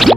Piye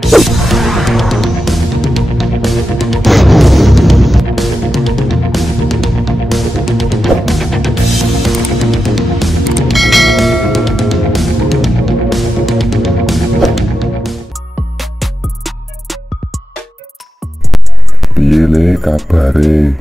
le kabare?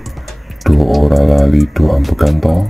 Do ora lali do ambekan to?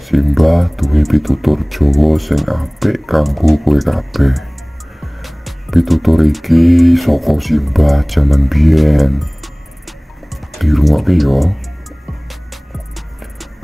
Simbah duwe pitutur Jawa sing apik kanggo kowe kabeh. Pitutur iki saka Simbah jaman biyen. Dirungokke yo.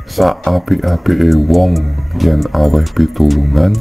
Sak apik-apike wong yen aweh pitulungan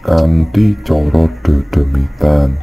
kanthi cara dedemitan.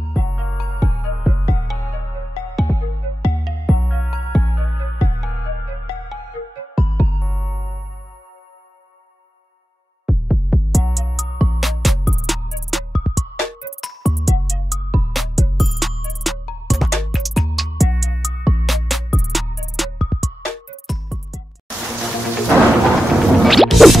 button.